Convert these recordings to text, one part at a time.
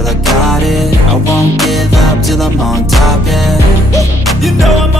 till I got it. I won't give up till I'm on top, yeah. You know I'm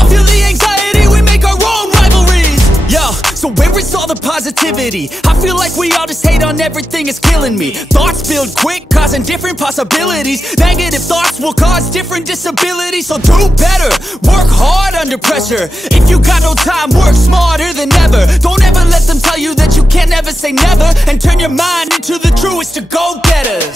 all the positivity? I feel like we all just hate on everything, it's killing me. Thoughts build quick, causing different possibilities. Negative thoughts will cause different disabilities. So do better, work hard under pressure. If you got no time, work smarter than ever. Don't ever let them tell you that you can't ever say never. And turn your mind into the truest of go-getters.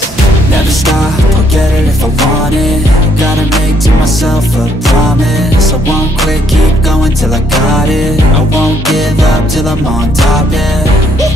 Never stop, I'll get it if I want it. Gotta make to myself a promise. I won't keep going till I got it. I won't give up till I'm on top, yeah